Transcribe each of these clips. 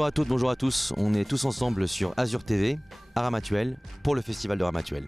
Bonjour à toutes, bonjour à tous. On est tous ensemble sur Azure TV, à Ramatuel, pour le festival de Ramatuel.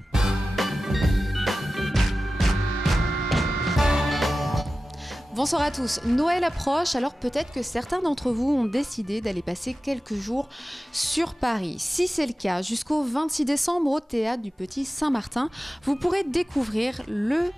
Bonsoir à tous. Noël approche, alors peut-être que certains d'entre vous ont décidé d'aller passer quelques jours sur Paris. Si c'est le cas, jusqu'au 26 décembre au théâtre du Petit Saint-Martin, vous pourrez découvrir le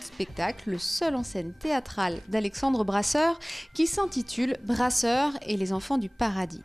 spectacle, le seul en scène théâtrale d'Alexandre Brasseur, qui s'intitule Brasseur et les enfants du paradis.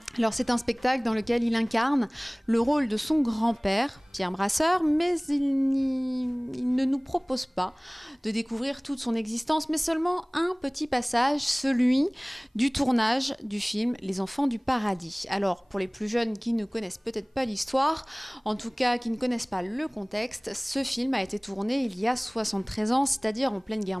Alors c'est un spectacle dans lequel il incarne le rôle de son grand-père, Pierre Brasseur, mais il, ne nous propose pas de découvrir toute son existence, mais seulement un petit passage, celui du tournage du film Les Enfants du Paradis. Alors pour les plus jeunes qui ne connaissent peut-être pas l'histoire, en tout cas qui ne connaissent pas le contexte, ce film a été tourné il y a 73 ans, c'est-à-dire en pleine guerre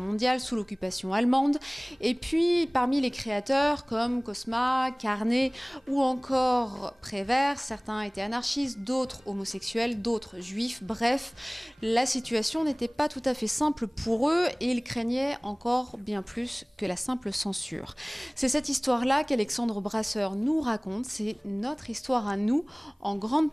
mondiale, sous l'occupation allemande, et puis parmi les créateurs comme Cosma, Carnet ou encore Prévert, certains étaient anarchistes, d'autres homosexuels, d'autres juifs. Bref, la situation n'était pas tout à fait simple pour eux et ils craignaient encore bien plus que la simple censure. C'est cette histoire-là qu'Alexandre Brasseur nous raconte, c'est notre histoire à nous en grande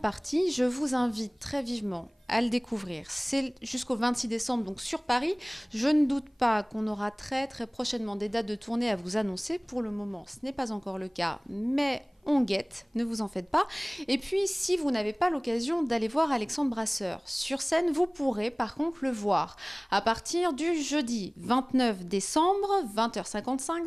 partie. Je vous invite très vivement à le découvrir. C'est jusqu'au 26 décembre, donc sur Paris. Je ne doute pas qu'on aura très très prochainement des dates de tournée à vous annoncer. Pour le moment, ce n'est pas encore le cas, mais guette, ne vous en faites pas. Et puis, si vous n'avez pas l'occasion d'aller voir Alexandre Brasseur sur scène, vous pourrez par contre le voir à partir du jeudi 29 décembre, 20h55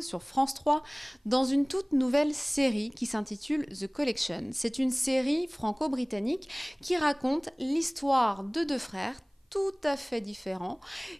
sur France 3, dans une toute nouvelle série qui s'intitule The Collection. C'est une série franco-britannique qui raconte l'histoire de deux frères tout à fait différents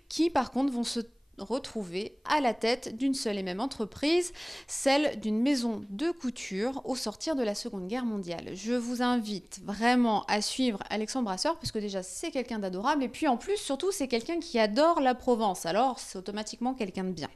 qui par contre vont se retrouver à la tête d'une seule et même entreprise, celle d'une maison de couture au sortir de la Seconde Guerre mondiale. Je vous invite vraiment à suivre Alexandre Brasseur parce que déjà c'est quelqu'un d'adorable et puis en plus surtout c'est quelqu'un qui adore la Provence. Alors c'est automatiquement quelqu'un de bien.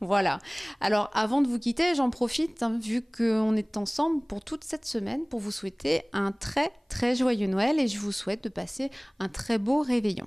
Voilà. Alors avant de vous quitter, j'en profite hein, vu qu'on est ensemble pour toute cette semaine pour vous souhaiter un très très joyeux Noël et je vous souhaite de passer un très beau réveillon.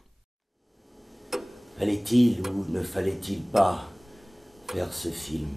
Fallait-il ou ne fallait-il pas faire ce film?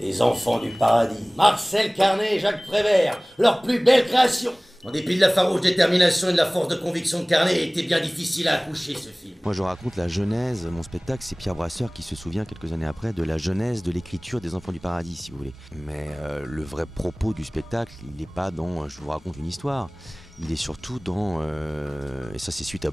Les enfants du paradis. Marcel Carnet et Jacques Prévert, leur plus belle création. En dépit de la farouche détermination et de la force de conviction de Carnet, il était bien difficile à accoucher ce film. Moi je raconte la genèse, mon spectacle c'est Pierre Brasseur qui se souvient quelques années après de la genèse de l'écriture des enfants du paradis si vous voulez. Mais euh, le vrai propos du spectacle, il n'est pas dans je vous raconte une histoire il est surtout dans, euh, et ça c'est suite à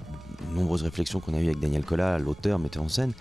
nombreuses réflexions qu'on a eues avec Daniel Collat, l'auteur, metteur en scène,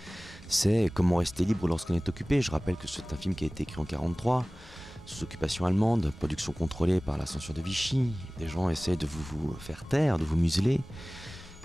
c'est comment rester libre lorsqu'on est occupé. Je rappelle que c'est un film qui a été écrit en 1943, sous occupation allemande, production contrôlée par la censure de Vichy. Des gens essaient de vous, vous faire taire, de vous museler.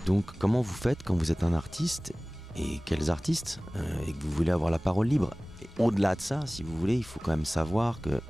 Donc comment vous faites quand vous êtes un artiste, et quels artistes, euh, et que vous voulez avoir la parole libre? Et Au-delà de ça, si vous voulez, il faut quand même savoir que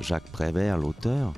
Jacques Prévert, l'auteur,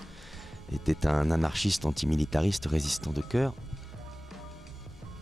était un anarchiste antimilitariste résistant de cœur.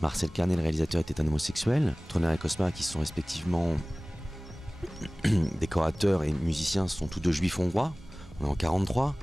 Marcel Carnet, le réalisateur, était un homosexuel. Troner et Cosma, qui sont respectivement décorateurs et musiciens, sont tous deux juifs hongrois. On est en 43.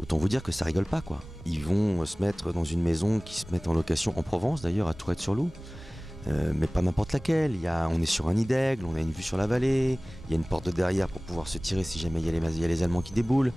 Autant vous dire que ça rigole pas, quoi. Ils vont se mettre dans une maison qui se met en location en Provence, d'ailleurs, à Tourette-sur-Loup. Euh, mais pas n'importe laquelle. Y a, on est sur un nid d'aigle, on a une vue sur la vallée, il y a une porte de derrière pour pouvoir se tirer si jamais il y a les, Allemands qui déboulent.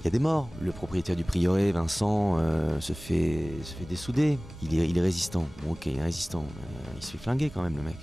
Il y a des morts. Le propriétaire du prieuré, Vincent, euh, se, fait, se fait dessouder. Il est, il est résistant. Bon, ok, il est résistant. Euh, il se fait flinguer quand même, le mec.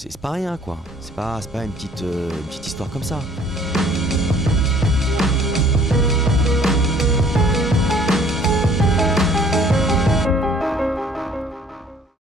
C'est pas rien, quoi. C'est pas, une, petite, euh, une petite histoire comme ça.